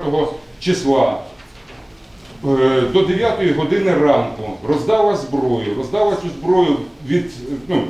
24 числа е, до 9 години ранку роздала зброю. Роздала цю зброю від ну,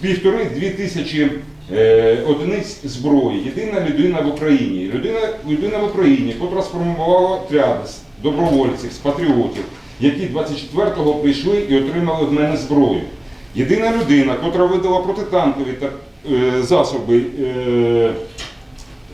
півтори-дві тисячі е, одиниць зброї. Єдина людина в Україні. Людина, людина в Україні, котра сформувала отряди добровольців, з патріотів, які 24-го прийшли і отримали в мене зброю. Єдина людина, котра видала протитанкові та, е, засоби.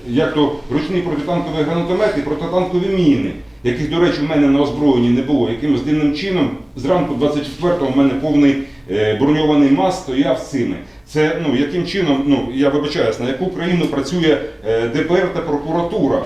Як то ручний протитанковий гранатомет і протитанкові міни, яких, до речі, в мене на озброєнні не було. Якимось дивним чином зранку 24-го в мене повний е, броньований мас стояв з цими. Це ну яким чином, ну я вибачаюсь, на яку країну працює е, ДПР та прокуратура.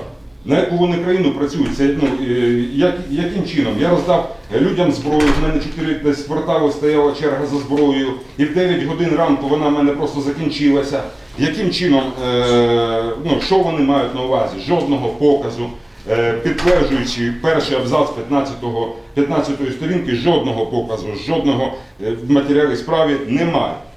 На яку вони країну працюють? Це ну е, як, яким чином? Я роздав людям зброю. В мене чотири десь квартали стояла черга за зброєю, і в 9 годин ранку вона в мене просто закінчилася. Яким чином, е, ну що вони мають на увазі? Жодного показу, е, підтверджуючи перший абзац 15-го 15-ї сторінки, жодного показу, жодного е, в матеріалі справі немає.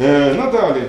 Е, надалі.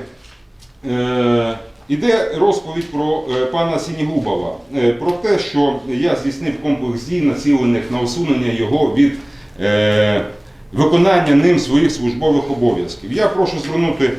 Е, Іде розповідь про е, пана Сінігубова, е, про те, що я здійснив комплекс дій, націлених на усунення його від е, виконання ним своїх службових обов'язків. Я прошу звернути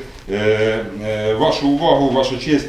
вашу увагу, ваша честь,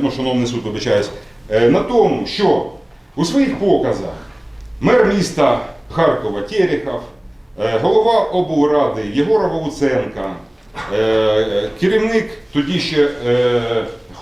ну, шановний суд, вибачаюсь, на тому, що у своїх показах мер міста Харкова Терехов, голова облради Єгора Луценка, керівник тоді ще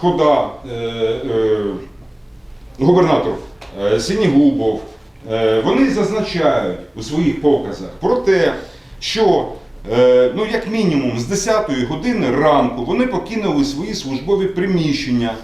хода е, е, губернатор е, Сінігубов, вони зазначають у своїх показах про те, що ну, як мінімум з 10-ї години ранку вони покинули свої службові приміщення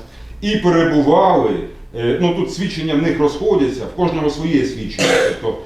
і перебували. Ну тут свідчення в них розходяться, в кожного своє свідчення. Тобто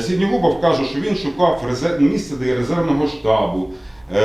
Сінігубов каже, що він шукав місце для резервного штабу. Е,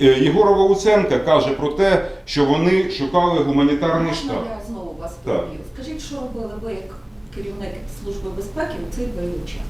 е, Єгорова Луценка каже про те, що вони шукали гуманітарний штаб. Я знову вас переб'ю? Скажіть, що робили ви як керівник Служби безпеки у цей період часу?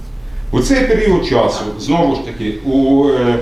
У цей період часу, знову ж таки, у, е,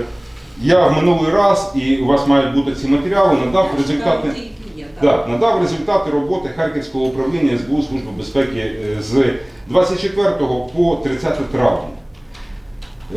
я в минулий раз, і у вас мають бути ці матеріали, надав результати. Є, так. Да, надав результати роботи Харківського управління СБУ Служби безпеки з 24 по 30 травня.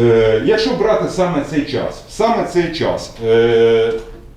Е, якщо брати саме цей час, саме цей час е,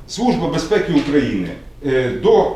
Служба безпеки України е, до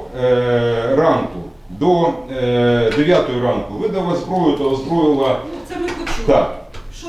ранку, до е, 9 ранку видала зброю та озброїла Ну, це ми почули. так.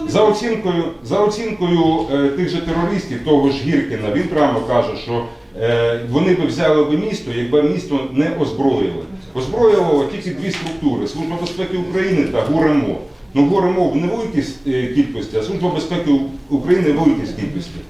За оцінкою, за оцінкою е, тих же терористів, того ж Гіркіна, він прямо каже, що е, вони би взяли би місто, якби місто не озброїли. Озброювало тільки дві структури Служба безпеки України та ГУРМО. Ну, ГУРМО в невеликій е, кількості, а Служба безпеки України в великій кількості.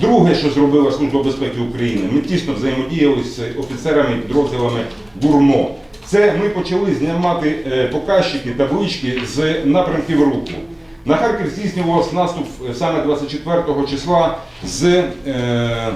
Друге, що зробила Служба безпеки України, ми тісно взаємодіяли з офіцерами і підрозділами ГУРМО. Це ми почали знімати е, показчики, таблички з напрямків руху. На Харків здійснювався наступ е, саме 24 числа з е,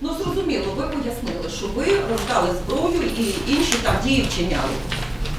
Ну зрозуміло, ви пояснили, що ви роздали зброю і інші там дії вчиняли.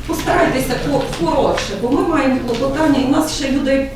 Постарайтеся по- коротше, бо ми маємо клопотання, і в нас ще людей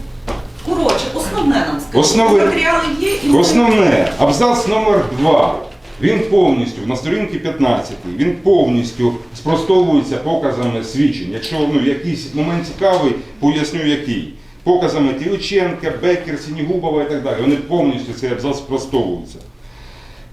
коротше. Основне нам скажіть. Основне- Матеріали є і основне абзац номер 2 Він повністю на сторінці 15 він повністю спростовується показами свідчень. Якщо ну, якийсь момент цікавий, поясню який. Показами Тіличенка, Бекер, Сінігубова і так далі. Вони повністю цей абзац спростовуються.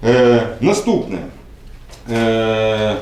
Е, наступне. Е,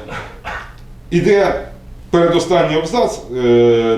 іде передостанній абзац е,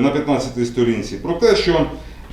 на 15-й сторінці про те, що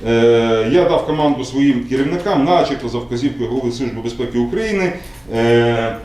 е, я дав команду своїм керівникам, начебто за вказівкою Голови Служби безпеки України, е,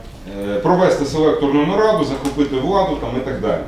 провести селекторну нараду, захопити владу там, і так далі.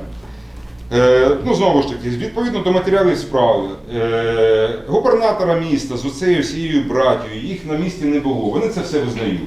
Ну, знову ж таки, відповідно до матеріалів справи, губернатора міста з оцею всією братією, їх на місці не було. Вони це все визнають.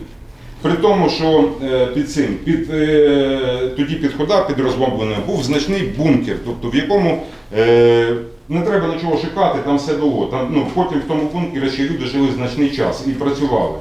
При тому, що е, під цим, під, е, тоді під хода, під розбомбленим, був значний бункер, тобто в якому е, не треба нічого шукати, там все було. Там, ну, потім в тому бункері ще люди жили значний час і працювали.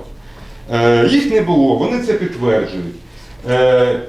Їх не було, вони це підтверджують.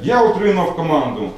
Я отримав команду.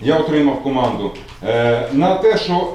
Я отримав команду на те, що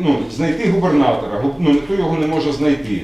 ну, знайти губернатора, ну, ніхто його не може знайти.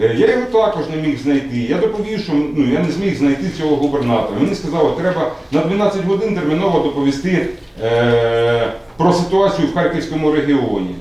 Е, я його також не міг знайти. Я доповів, що ну, я не зміг знайти цього губернатора. Мені сказали, що треба на 12 годин терміново доповісти е, про ситуацію в Харківському регіоні.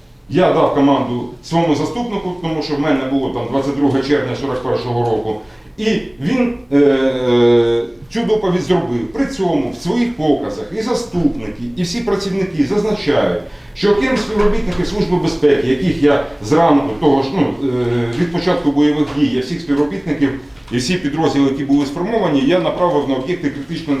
Я дав команду своєму заступнику, тому що в мене було там 22 червня 41-го року. І він е, е, цю доповідь зробив. При цьому в своїх показах і заступники, і всі працівники зазначають, що окрім співробітників Служби безпеки, яких я зранку того ж ну, е, від початку бойових дій, я всіх співробітників і всі підрозділи, які були сформовані, я направив на об'єкти критичної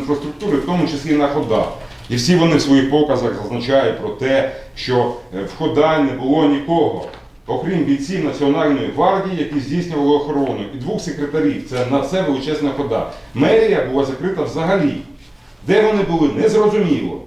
інфраструктури, в тому числі на хода. І всі вони в своїх показах зазначають про те, що е, в хода не було нікого, окрім бійців Національної гвардії, які здійснювали охорону, і двох секретарів. Це на все величезна хода. Мерія була закрита взагалі. Де вони були, незрозуміло.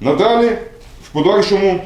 Надалі, подальшому,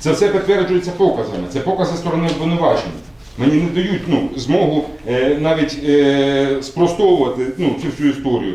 це все підтверджується показами. Це покази сторони обвинувачення. Мені не дають ну, змогу е, навіть е, спростовувати ну, цю всю історію.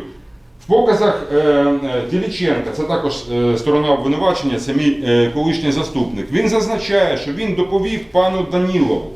В показах е, е, Діліченка, це також е, сторона обвинувачення, це мій е, колишній заступник. Він зазначає, що він доповів пану Данілову.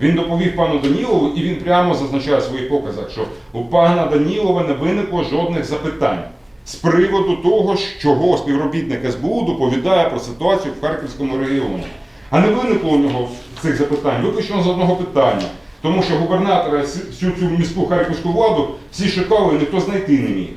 Він доповів пану Данілову і він прямо зазначає в своїх показах, що у пана Данілова не виникло жодних запитань з приводу того, чого співробітник СБУ доповідає про ситуацію в Харківському регіоні. А не виникло у нього цих запитань виключно з одного питання. Тому що губернатора всю цю міську харківську владу всі шукали, і ніхто знайти не міг.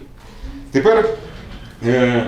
Тепер е,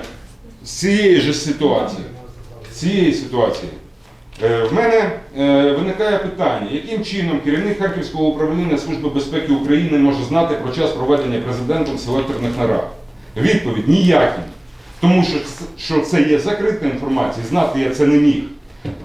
з цієї ж ситуації, з цієї ситуації е, в мене е, виникає питання, яким чином керівник Харківського управління Служби безпеки України може знати про час проведення президентом селекторних нарад? Відповідь ніякі. Тому що, що це є закрита інформація, знати я це не міг.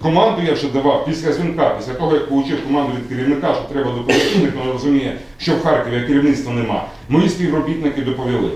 Команду я вже давав після дзвінка, після того, як отримав команду від керівника, що треба допомогти, він розуміє, що в Харкові керівництва нема. Мої співробітники доповіли.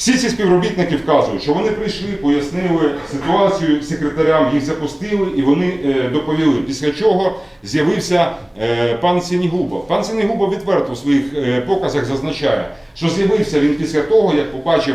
Всі ці співробітники вказують, що вони прийшли, пояснили ситуацію секретарям, їх запустили і вони е, доповіли. Після чого з'явився е, пан Сінігубов. Пан Сінігубов відверто в своїх е, показах зазначає, що з'явився він після того, як побачив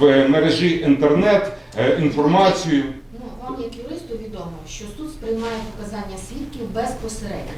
в мережі інтернет інформацію. Ну, вам як юристу відомо, що суд сприймає показання свідків безпосередньо.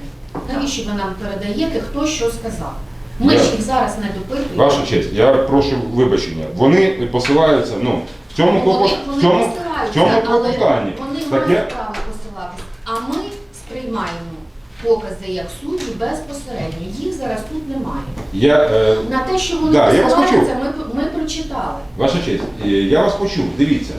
Навіщо ви нам передаєте, хто що сказав? Ми Я- ж їх зараз не допитуємо. Ваша честь, я прошу вибачення. Вони посилаються ну, в цьому Вони, вони в цьому, в цьому але клопотанні. Вони Так мають я, право посилатися. А ми сприймаємо покази як судді безпосередньо. Їх зараз тут немає. я е, На те, що вони Да, посилаються, ми, ми прочитали. Ваша честь, е, я вас почув, дивіться.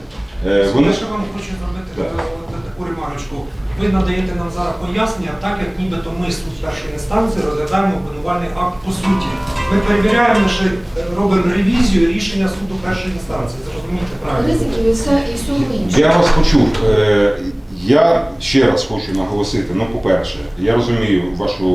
Е, Вони ще вам хочу зробити Так. е, таку ремарочку. Ви надаєте нам зараз пояснення, так як нібито ми суд першої інстанції розглядаємо обвинувальний акт по суті. Ми перевіряємо, що е, робимо ревізію рішення суду першої інстанції. Зрозумійте правильно. Ризиків і все і всього іншого. я вас почув. Е, Я ще раз хочу наголосити. Ну, по-перше, я розумію вашу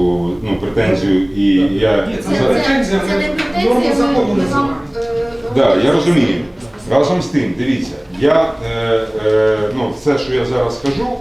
ну, претензію, і я Ні, Це, це це, не претензія, це не ми претензія, ми, закону ми вам... називаємо. е, Да, я розумію. Разом з тим, дивіться, я е, е, ну, все, що я зараз скажу, е,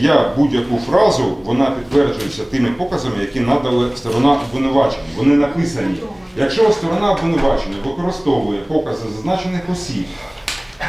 я будь-яку фразу вона підтверджується тими показами, які надали сторона обвинувачення. Вони написані. Якщо сторона обвинувачення використовує покази зазначених осіб,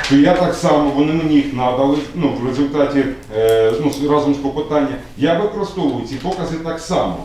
то я так само, вони мені їх надали, ну, в результаті е, ну, разом з попитанням, я використовую ці покази так само.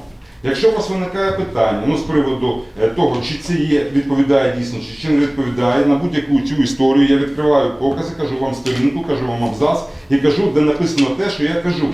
Якщо у вас виникає питання ну, з приводу е, того, чи це є, відповідає дійсно, чи, чи не відповідає, на будь-яку цю історію я відкриваю покази, кажу вам сторінку, кажу вам абзац і кажу, де написано те, що я кажу.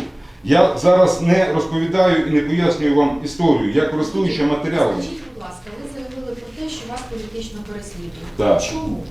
Я зараз не розповідаю і не пояснюю вам історію, я користуюся матеріалами. Скажіть, будь ласка, ви заявили про те, що вас політично переслідують. Так. Чому?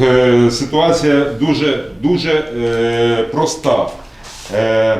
Е, ситуація дуже, дуже е, проста. Е,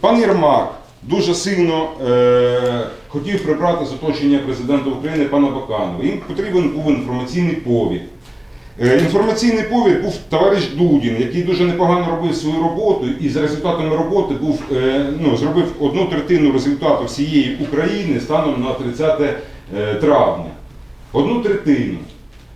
пан Єрмак дуже сильно е, хотів прибрати з оточення президента України пана Баканова. Їм потрібен був інформаційний повід. Е, Інформаційний повід був товариш Дудін, який дуже непогано робив свою роботу і за результатами роботи був, е, ну, зробив одну третину результату всієї України станом на 30 е, травня. Одну третину.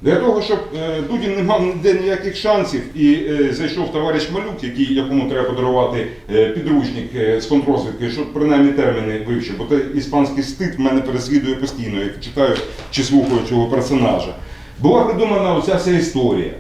Для того, щоб е, Дудін не мав ніде ніяких шансів і е, зайшов товариш Малюк, який, якому треба подарувати е, підручник з контрозвідки, щоб принаймні терміни вивчив, бо той іспанський стид мене переслідує постійно, як читаю чи слухаю цього персонажа. Була придумана оця вся історія.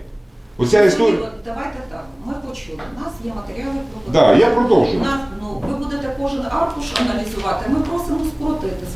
Оця історія. Давайте так. Ми почули. У нас є матеріали про Да, я продовжую. Нас, ну, ви будете кожен аркуш аналізувати. Ми просимо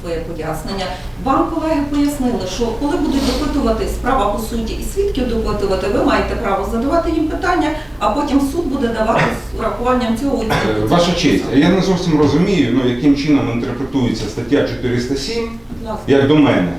своє пояснення. Вам колеги пояснили, що коли будуть допитувати справа по суті і свідків допитувати, ви маєте право задавати їм питання, а потім суд буде давати з урахуванням цього. Е, Ваша честь, я не зовсім розумію, ну, яким чином інтерпретується стаття 407 Будь як до мене.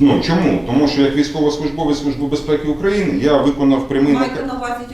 Ну чому? Тому що як військовослужбовець Служби безпеки України я виконав прямий Маєте наказ на увазі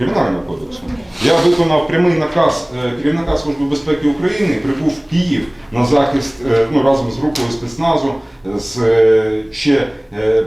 кримінального кодексу? Я виконав прямий наказ керівника Служби безпеки України, прибув в Київ на захист е, ну, разом з групою спецназу, е, з е, ще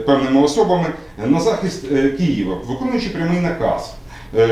певними особами на захист Києва, виконуючи прямий наказ.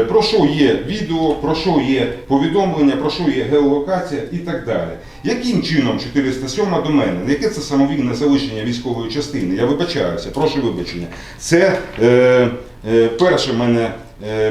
Про що є відео, про що є повідомлення, про що є геолокація і так далі. Яким чином 407 до мене? Яке це самовільне залишення військової частини? Я вибачаюся, прошу вибачення. Це е, е, перше мене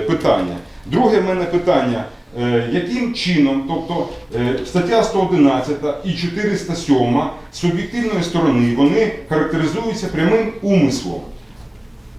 питання. Друге в мене питання. е, Яким чином, тобто е, стаття 111 і 407 з суб'єктивної сторони вони характеризуються прямим умислом.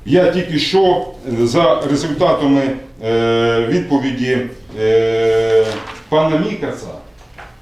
Я тільки що е, за результатами е, відповіді е, пана Мікаца,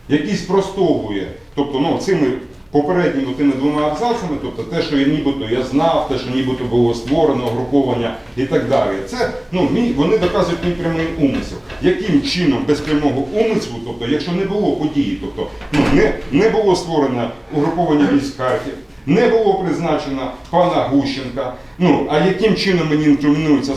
який спростовує, тобто ну, цими попередніми тими двома абзацами, тобто те, що я нібито я знав, те, що нібито було створено угруповання і так далі. Це ну, мій, вони доказують мій прямий умисел. Яким чином без прямого умислу, тобто, якщо не було події, тобто ну, не, не було створено угруповання військ Харків, не було призначено пана Гущенка. Ну, а яким чином мені інкримінується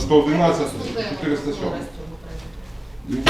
111 407?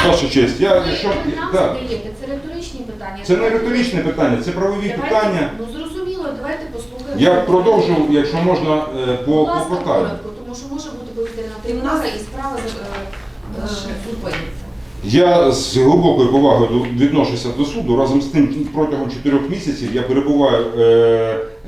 Ваша честь, я якщо нам да, задаєте, це риторичні питання. це не риторичне питання, це правові Давайте- питання. Ну зрозуміло, давайте послухаємо. Я продовжу, якщо можна, е, по, Будь по ласка, питанню. коротко, тому що може бути повітряна тривога і справа е, е, зупиниться. Я з глибокою повагою до- відношуся до суду. Разом з тим, протягом чотирьох місяців я перебуваю е,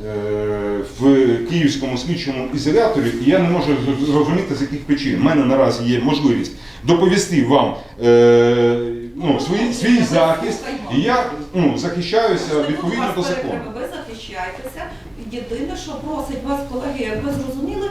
е, в київському слідчому ізоляторі, і я не можу зрозуміти, з яких причин. У мене наразі є можливість доповісти вам е, ну, свій, свій захист, і я ну, захищаюся відповідно до закону. Ви захищаєтеся. Єдине, що просить вас, колеги, як ви зрозуміли,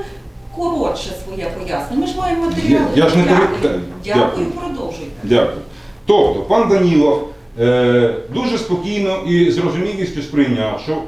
коротше своє пояснення. Ми ж маємо матеріали. Я- я ж не Дякую. Дякую, Дякую. продовжуйте. Дякую. Тобто, пан Данілов е, дуже спокійно і з розумілістю сприйняв, що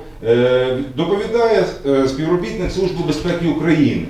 доповідає е, співробітник Служби безпеки України.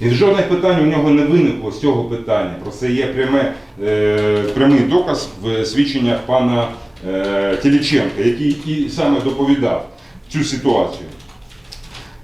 І жодних питань у нього не виникло з цього питання. Про це є пряме, е, прямий доказ в свідченнях пана е, Тіліченка, який і саме доповідав цю ситуацію.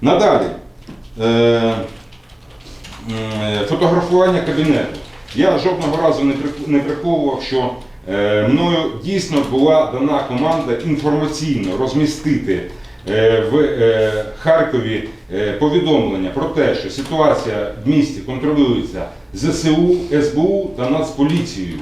Надалі. Е, фотографування кабінету. Я жодного разу не приховував, що е, мною дійсно була дана команда інформаційно розмістити е, в е, Харкові е, повідомлення про те, що ситуація в місті контролюється ЗСУ, СБУ та Нацполіцією.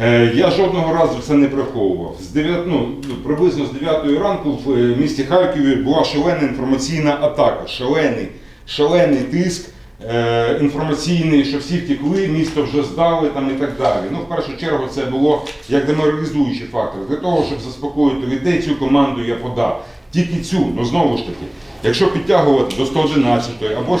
Е, Я жодного разу це не приховував. З 9, ну, приблизно з 9 ранку в е, місті Харкові була шалена інформаційна атака, шалений, шалений тиск е, інформаційний, що всі втекли, місто вже здали там і так далі. Ну, в першу чергу це було як деморалізуючий фактор. Для того, щоб заспокоїти людей, цю команду я подав. Тільки цю, ну знову ж таки, якщо підтягувати до 111 або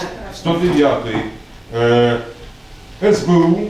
109 е, СБУ,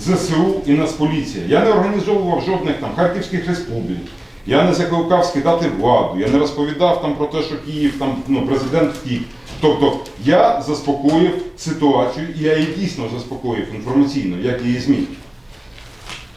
ЗСУ і Нацполіція. Я не організовував жодних там Харківських республік. Я не закликав скидати владу, я не розповідав там про те, що Київ там ну, президент втік. Тобто я заспокоїв ситуацію, і я її дійсно заспокоїв інформаційно, як її зміг.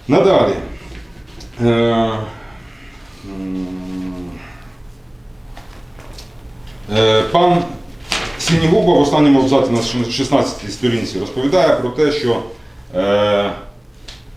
Надалі. Е, пан Сінігуба в останньому абзаці на 16-й сторінці розповідає про те, що е,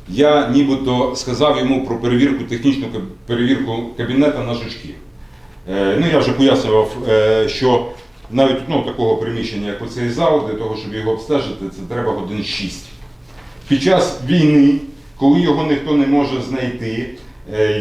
я нібито сказав йому про перевірку, технічну перевірку кабінета на жучки. Е, ну, я вже пояснював, е, що навіть ну, такого приміщення, як оцей зал, для того, щоб його обстежити, це треба годин 6. Під час війни, коли його ніхто не може знайти, е,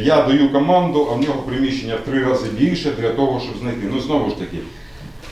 я даю команду, а в нього приміщення в три рази більше для того, щоб знайти. Ну, знову ж таки,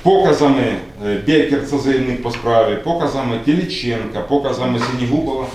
показами е, Бекер, це заявник по справі, показами Тіліченка, показами Синігубова.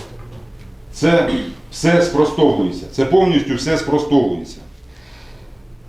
Це все спростовується. Це повністю все спростовується.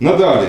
Надалі.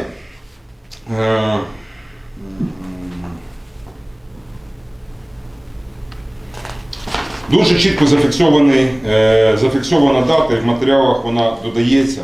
Дуже чітко зафіксований, е, зафіксована дата, і в матеріалах вона додається.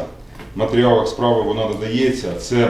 В матеріалах справи вона додається. Це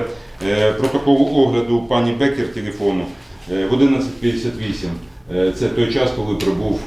е, протокол огляду пані Бекер телефону е, в 11.58. Е, Це той час, коли прибув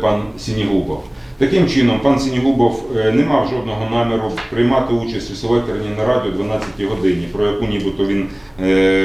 пан Сінігубов. Таким чином, пан Сінігубов не мав жодного наміру приймати участь у селекторній нараді о 12 годині, про яку нібито він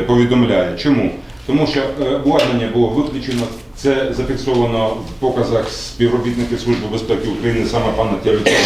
повідомляє. Чому? Тому що е, обладнання було виключено. Це зафіксовано в показах співробітників Служби безпеки України, саме пана Тяльцова.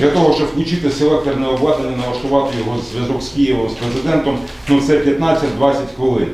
Для того, щоб включити селекторне обладнання, налаштувати його зв'язок з Києвом, з президентом, ну це 15-20 хвилин.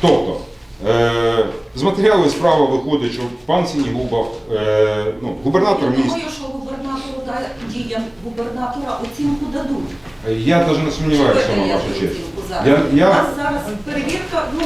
Тобто, е, з матеріалу справи виходить, що пан Сінігубов, е, ну, губернатор міста, думаю, що губернатору да, діям губернатора оцінку дадуть. я навіть не сумніваюся, вашу честь. зараз? Я, У нас зараз перевірка, ну,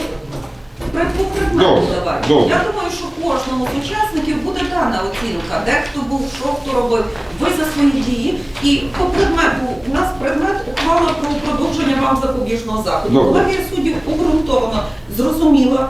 по предмету Добре, давайте. добре. Я думаю, що кожному з учасників буде дана оцінка, де хто був, що хто робив, ви за свої дії. І по предмету, у нас предмет ухвала про продовження вам запобіжного заходу. Добре. Колегія суддів обґрунтовано зрозуміла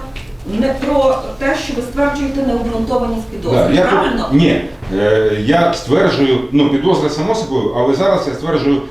не про те, що ви стверджуєте необґрунтованість підозри. да, я, Правильно? ні, е, я стверджую, ну підозра само собою, але зараз я стверджую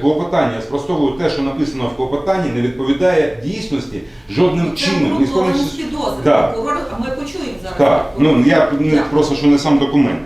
клопотання, спростовую те, що написано в клопотанні, не відповідає дійсності жодним чином. Ні в тому підозри. Да. Ми почуємо зараз. Так, ну я Так. просто що не сам документ.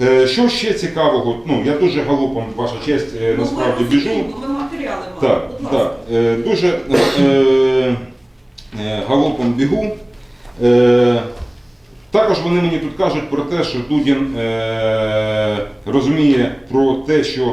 Е, Що ще цікавого? Ну я дуже галопом, ваша честь, е, Ну, насправді біжу. Ми матеріали маємо. Так, так. Е, Дуже е, е, галопом бігу. Е, Також вони мені тут кажуть про те, що Дудін е, розуміє про те, що е,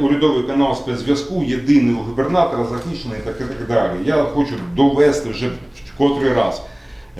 урядовий канал спецзв'язку єдиний у губернатора захищений так і так далі. Я хочу довести вже в котрий раз.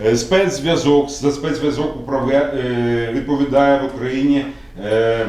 Е, Спецзв'язок за спецзв'язок е, відповідає в Україні е,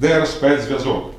Держспецзв'язок.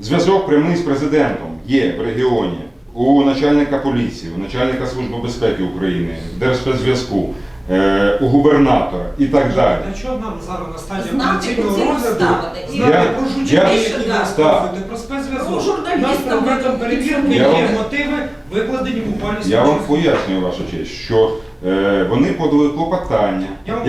Зв'язок прямий з президентом є в регіоні у начальника поліції, у начальника Служби безпеки України, Держспецзв'язку, е, у губернатора і так далі. на чого нам зараз на стадії Знати апеляційного оці розгляду обставини. І- знати Я- про я- жучки, які Да. ви розказуєте, про спецзв'язок? Ну, У нас предметом перевірки Я є вам- мотиви, викладені в ухвалі Я вам пояснюю, ваша честь, що е, вони подали клопотання, Я вам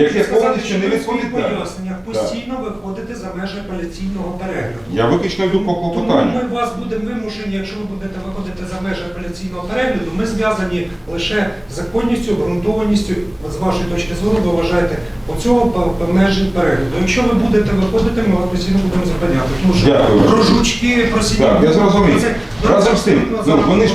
яке хочу сказати, повністю що не ви в своїх відповідає. поясненнях постійно виходите за межі апеляційного перегляду. Я виключно йду по Тому клопотанню. ми вас будемо вимушені, якщо ви будете виходити за межі апеляційного перегляду, ми зв'язані лише законністю, обґрунтованістю, з вашої точки зору, ви вважаєте оцього по- по межі перегляду. Якщо ви будете виходити, ми вас постійно будемо зупиняти. Тому що Дякую. про жучки, про сіні. Так, я зрозумів. це- Разом з тим, ну, вони ж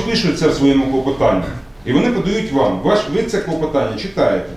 пишуть це в своєму клопотанні. І вони подають вам. Ваш, ви це клопотання читаєте.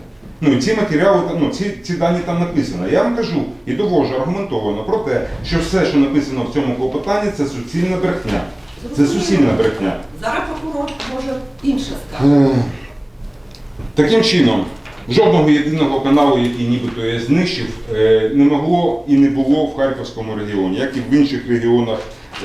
Ну і ці матеріали, ну, ці, ці дані там написано. Я вам кажу і довожу аргументовано про те, що все, що написано в цьому клопотанні, це суцільна брехня. Це суцільна брехня. Зараз прокурор може інше скаже. Е, Таким чином, жодного єдиного каналу, який нібито я знищив, е, не могло і не було в Харківському регіоні, як і в інших регіонах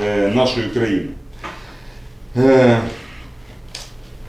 е, нашої країни.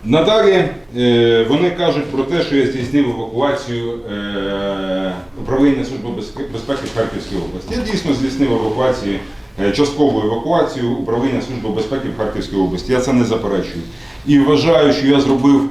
Надалі е, вони кажуть про те, що я здійснив евакуацію е, управління Служби безпеки Харківській області. Я дійсно здійснив евакуацію, е, часткову евакуацію управління Служби безпеки в Харківській області. Я це не заперечую. І вважаю, що я зробив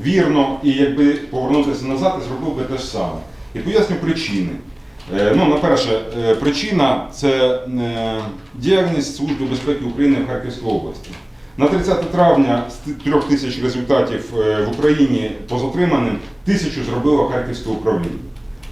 вірно, і якби повернутися назад, я зробив би те ж саме. І поясню причини. Ну, на перше, причина це діяльність Служби безпеки України в Харківській області. На 30 травня з трьох тисяч результатів е, в Україні по затриманим тисячу зробило Харківське управління.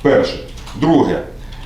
Перше. Друге.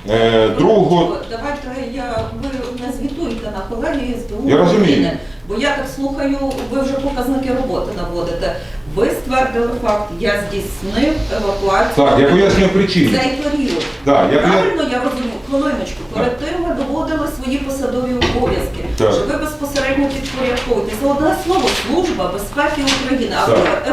Е, Другого. Давайте я ви не звітуйте на колегії СБУ. Я розумію. Бо я так слухаю, ви вже показники роботи наводите. Ви ствердили факт, я здійснив евакуацію. Так, я пояснюю причини. Цей період. Так, я Правильно я розумію, хвилиночку. Перед тим ви доводили свої посадові обов'язки, Так. що ви безпосередньо підпорядковуєтеся. Одне слово Служба безпеки України, а Так. ви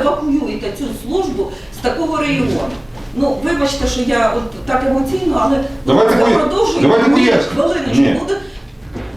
евакуюєте цю службу з такого регіону. Ну, вибачте, що я от так емоційно, але Давайте ну, поя- продовжуйте. давайте. Хвилиночку Ні. буде.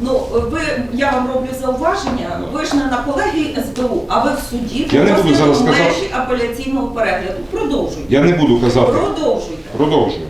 Ну, ви, я вам роблю зауваження, ви ж не на колегії СБУ, а ви в суді Я не в буду зараз межі казати. апеляційного перегляду. Продовжуйте. Я не буду казати. Продовжуйте. Продовжуємо.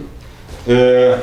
Е,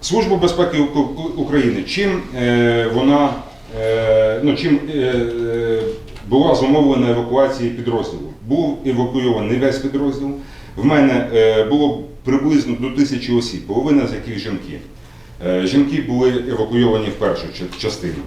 Служба безпеки України. Чим е, вона е, ну, чим е, е, була зумовлена евакуація підрозділу? Був евакуйований весь підрозділ. В мене е, було приблизно до тисячі осіб, половина з яких жінки. Е, жінки були евакуйовані в першу частину.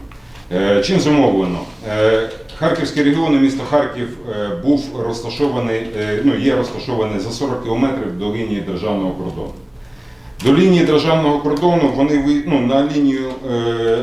Е, Чим зумовлено? Е, Харківський регіон і місто Харків був розташований, ну, є розташований за 40 кілометрів до лінії державного кордону. До лінії державного кордону вони ну, на лінію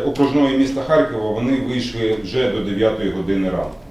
окружної міста Харкова вони вийшли вже до 9 години ранку.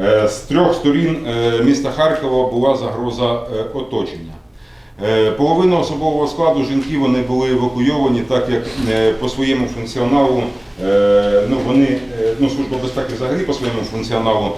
Е, З трьох сторін е, міста Харкова була загроза е, оточення. Половина особового складу жінки вони були евакуйовані, так як по своєму функціоналу ну, вони, ну, Служба безпеки взагалі по своєму функціоналу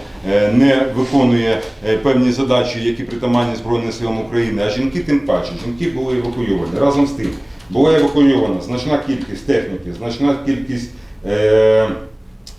не виконує певні задачі, які притаманні Збройним силам України, а жінки тим паче. Жінки були евакуйовані. Разом з тим була евакуйована значна кількість техніки, значна кількість.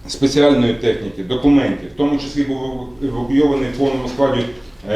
Спеціальної техніки, документів, в тому числі був евакуйований в повному складі е,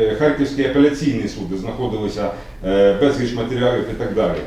е, Харківський апеляційний суд, де знаходилися е, безліч матеріалів і так далі.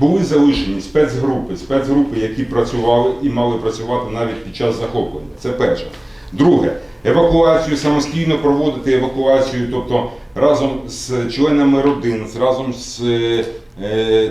Були залишені спецгрупи, спецгрупи, які працювали і мали працювати навіть під час захоплення. Це перше. Друге, евакуацію самостійно проводити евакуацію, тобто разом з членами родин, разом з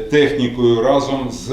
технікою, разом з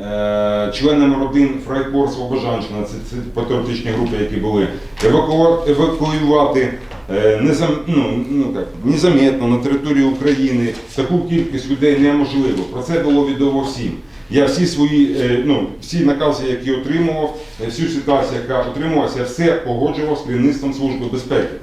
е, членами родин Фрайкор Слобожанщина, це, це патріотичні групи, які були, еваку- евакуювати е, незам, ну, ну, так, незаметно на територію України таку кількість людей неможливо. Про це було відомо всім. Я всі свої, е, ну, всі накази, які отримував, всю ситуацію, яка отримувалася, все погоджував з керівництвом Служби безпеки.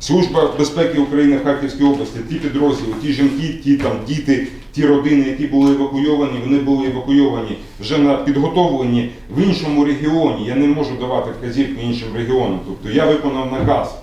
Служба безпеки України в Харківській області, ті підрозділи, ті жінки, ті там діти, ті родини, які були евакуйовані, вони були евакуйовані вже на підготовлені в іншому регіоні. Я не можу давати вказівки іншим регіонам. Тобто я виконав наказ.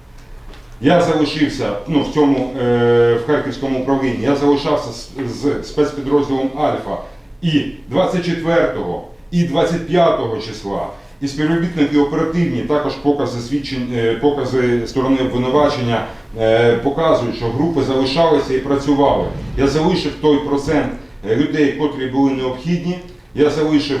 Я залишився ну, в цьому е, в Харківському управлінні. Я залишався з, з спецпідрозділом Альфа і 24-го, і 25-го числа. І співробітники оперативні також покази свідчень, е, покази сторони обвинувачення е, показують, що групи залишалися і працювали. Я залишив той процент е, людей, котрі були необхідні. Я залишив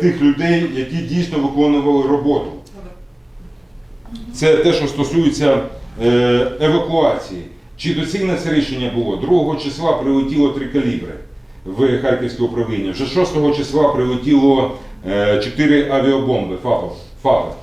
тих людей, які дійсно виконували роботу. Це те, що стосується евакуації. Чи доцільне це рішення було? 2 числа прилетіло три калібри в Харківське управління. Вже 6 числа прилетіло е, 4 авіабомби ФАПа.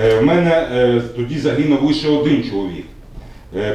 Е, в мене е, тоді загинув лише один чоловік.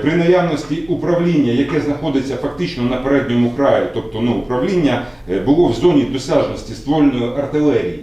При наявності управління, яке знаходиться фактично на передньому краї, тобто ну, управління було в зоні досяжності ствольної артилерії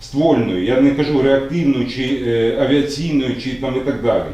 ствольної, я не кажу реактивної чи авіаційної, чи там і так далі.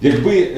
Якби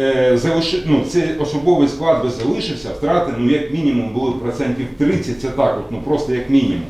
ну, цей особовий склад би залишився, втрати, ну як мінімум були процентів 30, це так, от, ну просто як мінімум.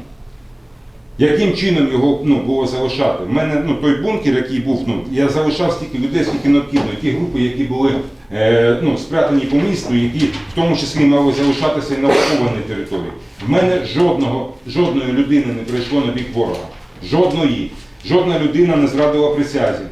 Яким чином його ну, було залишати? У мене ну, той бункер, який був, ну, я залишав стільки людей, скільки необхідно. Ті групи, які були е, ну, спрятані по місту, які в тому числі мали залишатися і на окупованій території. В мене жодного, жодної людини не прийшло на бік ворога. Жодної. Жодна людина не зрадила присязі.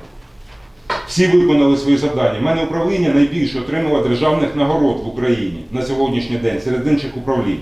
Всі виконали свої завдання. У мене управління найбільше отримало державних нагород в Україні на сьогоднішній день серед інших управлінь.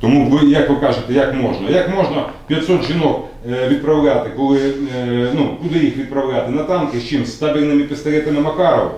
Тому ви, як ви кажете, як можна? Як можна 500 жінок е, відправляти, коли, е, ну, куди їх відправляти? На танки з чим? З табельними пістолетами Макарова?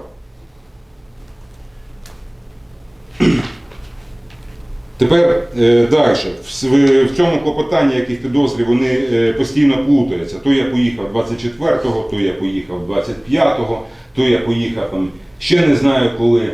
Тепер е, далі. В, цьому клопотанні, яких підозрів, вони постійно плутаються. То я поїхав 24-го, то я поїхав 25-го, то я поїхав там, ще не знаю коли.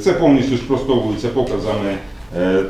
Це повністю спростовується показами,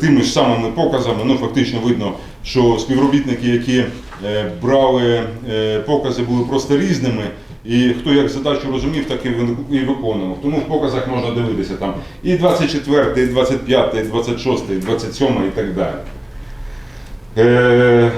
тими ж самими показами. Ну, фактично видно, що співробітники, які е, брали е, покази, були просто різними. І хто як задачу розумів, так і виконував. Тому в показах можна дивитися там і 24, і 25, і 26, і 27 і так далі. Е,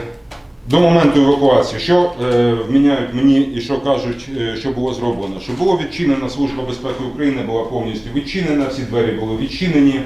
до моменту евакуації, що е, вміняють мені і що кажуть, е, що було зроблено? Що було відчинена Служба безпеки України, була повністю відчинена, всі двері були відчинені, е,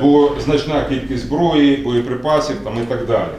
була значна кількість зброї, боєприпасів там, і так далі.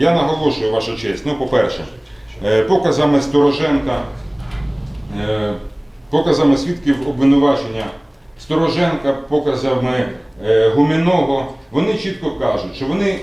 Я наголошую, ваша честь, ну, по-перше, е, показами Стороженка, е, показами свідків обвинувачення Стороженка, показами е, Гуміного, вони чітко кажуть, що вони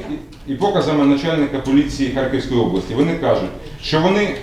і показами начальника поліції Харківської області, вони кажуть, що вони,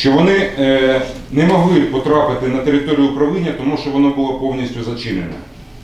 що вони е, не могли потрапити на територію управління, тому що воно було повністю зачинене.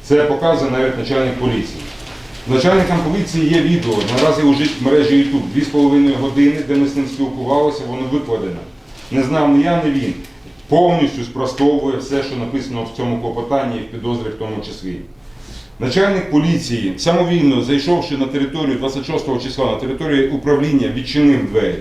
Це показує навіть начальник поліції. Начальникам поліції є відео, наразі лежить в мережі YouTube 2,5 години, де ми з ним спілкувалися, воно викладено. Не знав ні я, ні він. Повністю спростовує все, що написано в цьому клопотанні і в підозрі в тому числі. Начальник поліції, самовільно зайшовши на територію 26 числа, на територію управління, відчинив двері.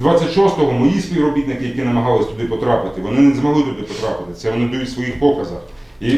26-го мої співробітники, які намагалися туди потрапити, вони не змогли туди потрапити. Це вони дають в своїх показах. І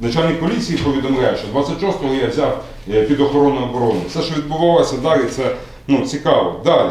начальник поліції повідомляє, що 26-го я взяв е, під охорону оборони. Все, що відбувалося далі, це ну, цікаво. Далі.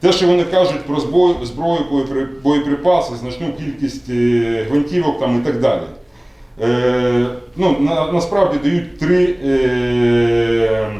Те, що вони кажуть про зброю, зброю боєприпаси, значну кількість е, гвинтівок там, і так далі. Е, ну, на, насправді дають три, е,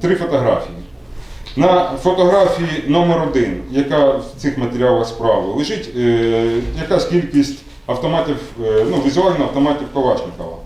три фотографії. На фотографії номер один, яка в цих матеріалах справи, лежить е, якась кількість автоматів, е, ну, візуально автоматів Калашникова.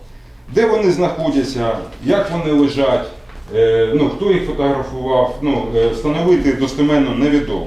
Де вони знаходяться, як вони лежать, е, ну, хто їх фотографував, ну, е, встановити достеменно невідомо.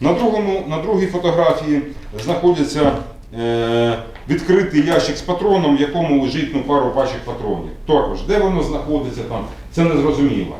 На, другому, на другій фотографії знаходиться е, відкритий ящик з патроном, в якому лежить ну, пару пачок патронів. Також, де воно знаходиться там, це не зрозуміло.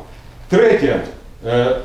Третє,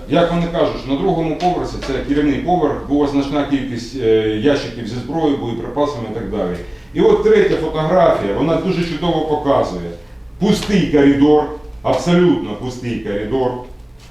як вони кажуть, на другому поверсі, це керівний поверх, була значна кількість е, ящиків зі зброєю, боєприпасами і так далі. І от третя фотографія, вона дуже чудово показує пустий коридор, абсолютно пустий коридор,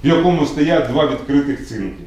в якому стоять два відкритих цинки.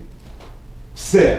Все.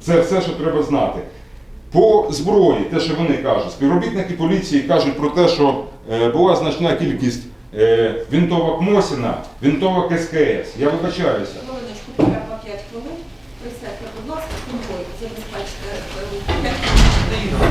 Це все, що треба знати. По зброї, те, що вони кажуть, співробітники поліції кажуть про те, що е, була значна кількість е, вінтовок Мосіна, винтовок СКС. Я вибачаюся. Хвилиночку, треба 5 хвилин. Присядьте, будь ласка, конвой, забезпечте е, 5 хвилин.